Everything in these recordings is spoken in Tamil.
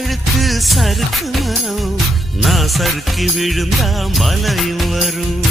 அழுத்து சறுக்கு மரம். நான் சறுக்கி விழுந்தா மலையும் வரும்.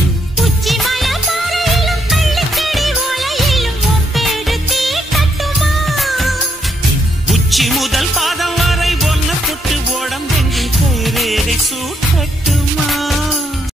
உச்சி முதல் பாதம் வரை ஒன்ன தொட்டு உடம்பெங்கும் கைரேரை சூட்டட்டுமா?